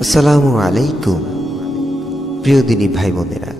আসসালামু আলাইকুম, প্রিয় দিনী ভাই বোনেরা।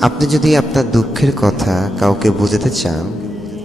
আপনি যদি আপনার দুঃখের কথা কাউকে বোঝাতে চান,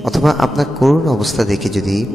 অথবা আপনার করুণ অবস্থা দেখে যদি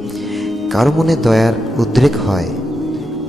কারও মনে দয়ার উদ্রেক হয়,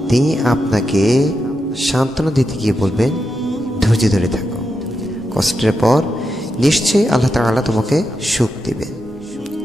তিনি আপনাকে সান্ত্বনা দিতে গিয়ে বলবেন, ধৈর্য ধরে থাকো। কষ্টের পর নিশ্চয়ই আল্লাহ তাআলা তোমাকে সুখ দেবেন।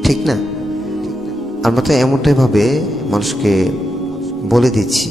ঠিক না? আমরা তো এমনটাই ভাবে মানুষকে বলে দিচ্ছি,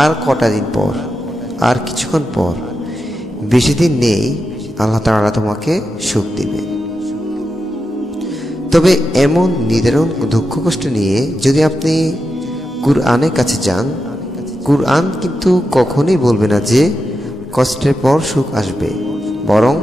আর কটা দিন পর, আর কিছুক্ষণ পর, বেশি দিন নেই আল্লাহ তাআলা তোমাকে সুখ দেবে। তবে এমন নিদারুণ দুঃখ কষ্ট নিয়ে যদি আপনি কুরআনের কাছে যান, কুরআন কিন্তু কখনোই বলবে না যে কষ্টের পর সুখ আসবে, বরং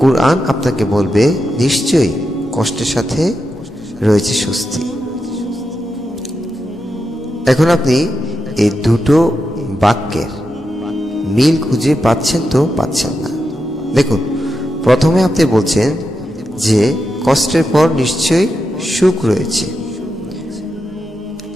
কুরআন আপনাকে বলবে, নিশ্চয়ই কষ্টের সাথে রয়েছে স্বস্তি। এখন আপনি এই দুটো বাক্যের মিল খুঁজে পাচ্ছেন তো পাচ্ছেন না। দেখুন, প্রথমে আপনি বলছেন যে কষ্টের পর নিশ্চয়ই সুখ রয়েছে।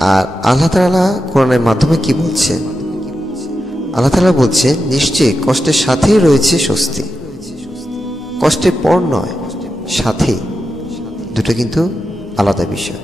আর আল্লাহ তালা কোরআনের মাধ্যমে কি বলছেন? আল্লাহ তালা বলছেন, নিশ্চয়ই কষ্টের সাথেই রয়েছে স্বস্তি। কষ্টের পর নয়, সাথেই। দুটো কিন্তু আলাদা বিষয়।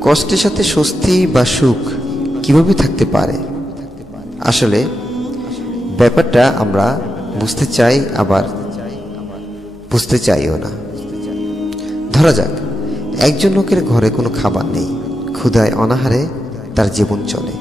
কষ্টের সাথে স্বস্তি বা সুখ কীভাবে থাকতে পারে? আসলে, ব্যাপারটা আমরা বুঝতে চাই, আবার বুঝতে চাইও না। ধরা যাক, একজন লোকের ঘরে কোনো খাবার নেই, ক্ষুধায়, অনাহারে তার জীবন চলে।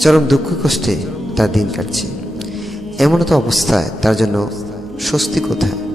চরম দুঃখ কষ্টে তার দিন কাটছে। এমন তো অবস্থায় তার জন্য স্বস্তি কোথায়?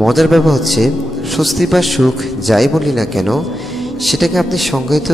মজার ব্যাপার হচ্ছে, স্বস্তি বা সুখ যাই বলি না কেন, সেটাকে আপনি সংজ্ঞায়িত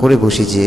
করে বসি যে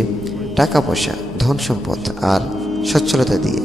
টাকা পয়সা ধন সম্পদ আর সচ্ছলতা দিয়ে।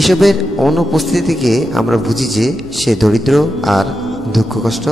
এসবের অনুপস্থিতি থেকে আমরা বুঝি যে সে দরিদ্র আর দুঃখ কষ্ট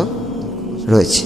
রয়েছে।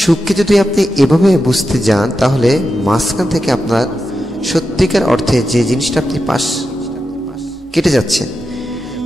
সুখকে যদি আপনি এভাবে বুঝতে যান, তাহলে মাঝখান থেকে আপনার সত্যিকার অর্থে যে জিনিসটা আপনি পাশ কেটে যাচ্ছেন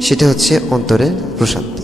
সেটা হচ্ছে অন্তরের প্রশান্তি।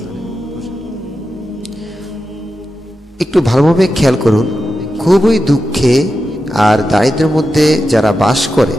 একটু ভালোভাবে খেয়াল করুন, খুবই দুঃখে আর দারিদ্রের মধ্যে যারা বাস করে,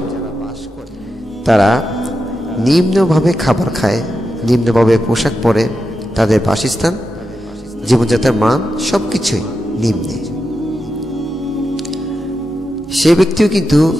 তারা নিম্নভাবে খাবার খায়, নিম্নভাবে পোশাক পরে, তাদের বাসস্থান, জীবনযাত্রার মান সব কিছুই নিম্নে। সে ব্যক্তিও কিন্তু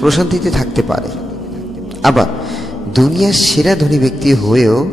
প্রশান্তিতে থাকতে পারে। আবার দুনিয়ার সেরা ধনী ব্যক্তি হয়েও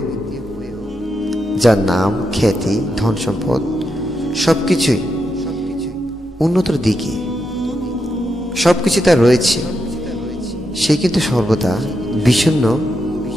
যার নাম, খ্যাতি, ধন সম্পদ সব কিছুই উন্নতর দিকে সব কিছু তার রয়েছে, সে কিন্তু সর্বদা বিষণ্ন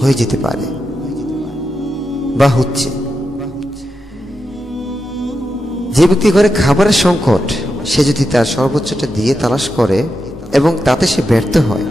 হয়ে যেতে পারে বা হচ্ছে। যে ব্যক্তি ঘরে খাবারের সংকট, সে যদি তার সর্বোচ্চটা দিয়ে তালাশ করে এবং তাতে সে ব্যর্থ হয়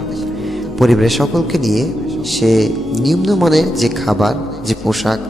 পরিবারের সকলকে নিয়ে সে নিম্নমানের যে খাবার, যে পোশাক,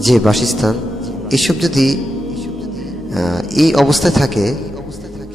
যে বাসস্থান, এসব যদি এই অবস্থায় থাকে,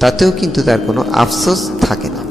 তাতেও কিন্তু তার কোনো আফসোস থাকে না।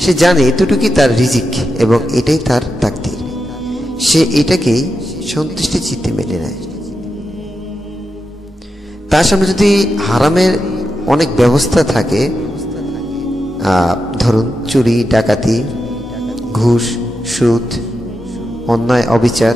সে জানে এতটুকুই তার রিজিক এবং এটাই তার তাকদির। সে এটাকেই সন্তুষ্টি চিত্তে মেনে নেয়। তার সামনে যদি হারামের অনেক ব্যবস্থা থাকে ধরুন চুরি, ডাকাতি, ঘুষ, সুদ, অন্যায়, অবিচার,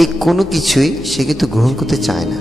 এই কোনো কিছুই সে কিন্তু গ্রহণ করতে চায় না।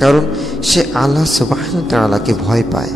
কারণ সে আল্লাহ সুবাহ তালাকে ভয় পায়,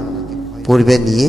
পরিবার নিয়ে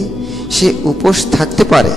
সে উপোস থাকতে পারে,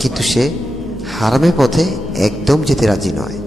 কিন্তু সে হারামের পথে একদম যেতে রাজি নয়।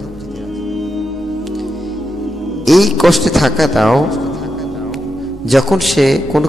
এই কষ্টে থাকাটাও যখন সে কোনো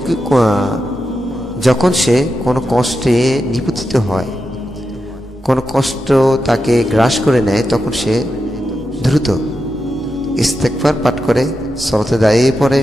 যখন সে কোনো কষ্টে নিপতিত হয়, কোনো কষ্ট তাকে গ্রাস করে নেয়, তখন সে দ্রুত ইস্তেকবার পাঠ করে সরতে দাঁড়িয়ে পড়ে,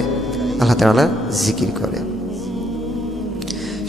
আল্লাহ তালা জিকির করে।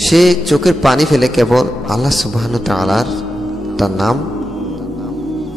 সে চোখের পানি ফেলে কেবল আল্লাহ সুবাহন তালার তার নাম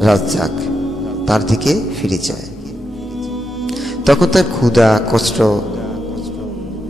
রাজ্জাক, তার দিকে ফিরে যায়। তখন তার ক্ষুধা, কষ্ট,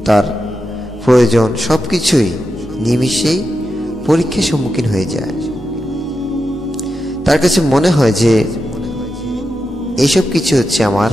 তার প্রয়োজন সব কিছুই নিমিষেই পরীক্ষার সম্মুখীন হয়ে যায়। তার কাছে মনে হয় যে এইসব কিছু হচ্ছে আমার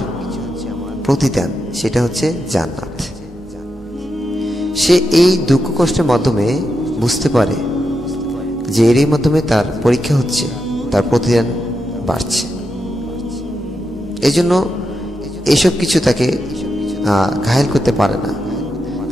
প্রতিদান, সেটা হচ্ছে জান্নাত। সে এই দুঃখ কষ্টের মাধ্যমে বুঝতে পারে যে এরই মাধ্যমে তার পরীক্ষা হচ্ছে, তার প্রতিদান বাড়ছে। এই জন্য এসব কিছু তাকে ঘায়ল করতে পারে না।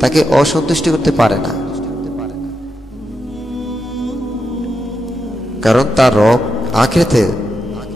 তাকে অসন্তুষ্ট করতে পারে না। কারণ তার রব আখেরাতে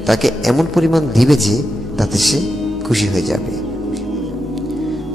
তাকে এমন পরিমাণ দিবে যে তাতে সে খুশি হয়ে যাবে।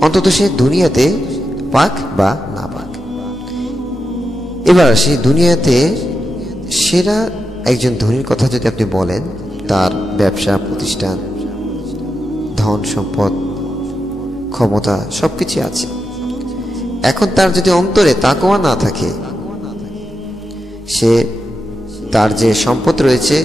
অন্তত সে দুনিয়াতে পাক বা না পাক। এবার আসি দুনিয়াতে সেরা একজন ধনীর কথা যদি আপনি বলেন, তার ব্যবসা, প্রতিষ্ঠান, ধন, সম্পদ, ক্ষমতা সব কিছু আছে। এখন তার যদি অন্তরে তাকোয়া না থাকে, সে তার যে সম্পদ রয়েছে,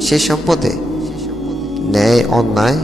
সে সম্পদে ন্যায়, অন্যায়,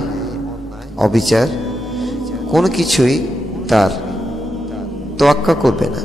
অবিচার কোনো কিছুই তার তোয়াক্কা করবে না।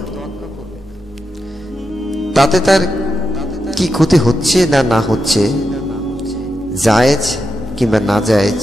তাতে তার কি ক্ষতি হচ্ছে না না হচ্ছে, জায়েজ কিংবা না জায়েজ,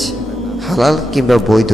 হালাল কিংবা বৈধ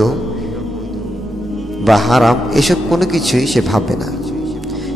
বা হারাম, এসব কোনো কিছুই সে ভাববে না।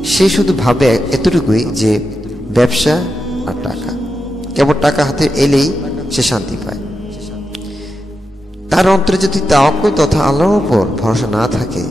সে শুধু ভাবে এতটুকুই যে ব্যবসা আর টাকা। কেবল টাকা হাতে এলেই সে শান্তি পায়। তার অন্তরে যদি তাওয়াক্কুল তথা আল্লাহর উপর ভরসা না থাকে,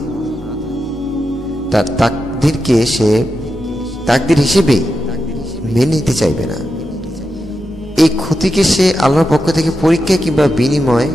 তার তাকদিরকে সে তাকদির হিসেবে মেনে নিতে চাইবে না। এই ক্ষতিকে সে আল্লাহর পক্ষ থেকে পরীক্ষা কিংবা বিনিময়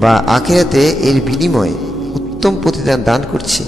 বা আখেরাতে এর বিনিময়ে উত্তম প্রতিদান দান করছে,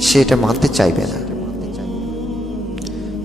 সে এটা মানতে চাইবে না।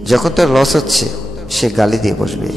যখন তার লস হচ্ছে, সে গালি দিয়ে বসবে।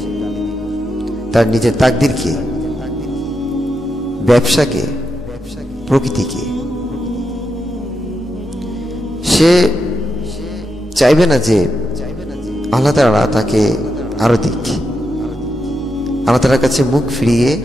তার নিজের তাকদিরকে, ব্যবসাকে, প্রকৃতিকে। সে চাইবে না যে আল্লাহ তালা তাকে আরও দিক। আল্লাহ তালার কাছে মুখ ফিরিয়ে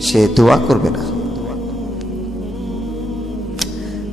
সে দোয়া করবে না।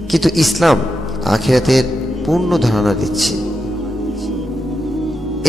কিন্তু ইসলাম আখেরাতের পূর্ণ ধারণা দিচ্ছে।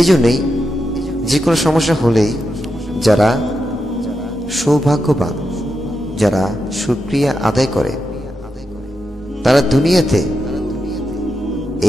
এই জন্যই যে কোনো সমস্যা হলেই যারা সৌভাগ্যবান, যারা সুক্রিয়া আদায় করে, তারা দুনিয়াতে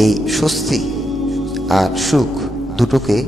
এই স্বস্তি আর সুখ দুটোকে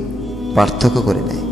পার্থক্য করে নেয়।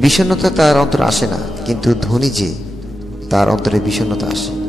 বিষণ্নতা তার অন্তর আসে না, কিন্তু ধনী যে তার অন্তরে বিষণ্নতা আসে।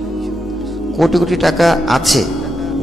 কোটি কোটি টাকা আছে,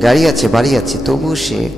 গাড়ি আছে, বাড়ি আছে, তবুও সে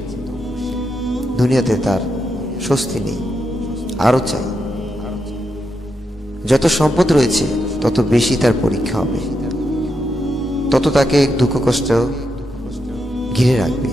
দুনিয়াতে তার স্বস্তি নেই, আরও চাই। যত সম্পদ রয়েছে, তত বেশি তার পরীক্ষা হবে। তত তাকে দুঃখ, কষ্ট ঘিরে রাখবে।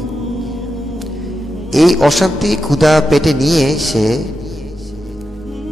এই অশান্তি ক্ষুধা পেটে নিয়ে সে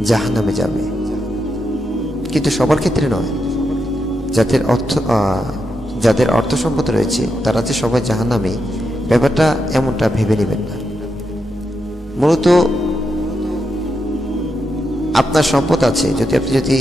জাহান নামে যাবে। কিন্তু সবার ক্ষেত্রে নয়, যাদের অর্থ যাদের অর্থ সম্পদ রয়েছে, তারা যে সবাই জাহান নামে ব্যাপারটা এমনটা ভেবে নেবেন না। মূলত আপনার সম্পদ আছে, যদি আপনি যদি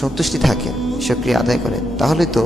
সন্তুষ্টি থাকেন, সক্রিয় আদায় করেন, তাহলে তো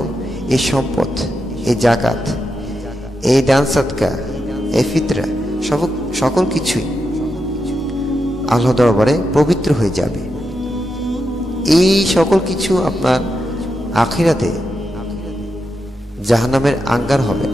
এই সম্পদ, এই জাকাত, এই দান সৎকা এই ফিতরা, সব, সকল কিছুই আল্লাহ দরবারে পবিত্র হয়ে যাবে। এই সকল কিছু আপনার আখিরাতে জাহান্নামের আঙ্গার হবে।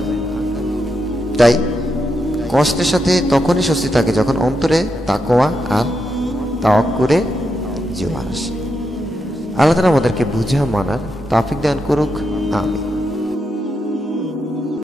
তাই কষ্টের সাথে তখনই স্বস্তি থাকে যখন অন্তরে তাকোয়া আর তাওয়াক করে জীবন আসে। আল্লাহ তালা আমাদেরকে বুঝা, মানার, তাফিক দান করুক। আমি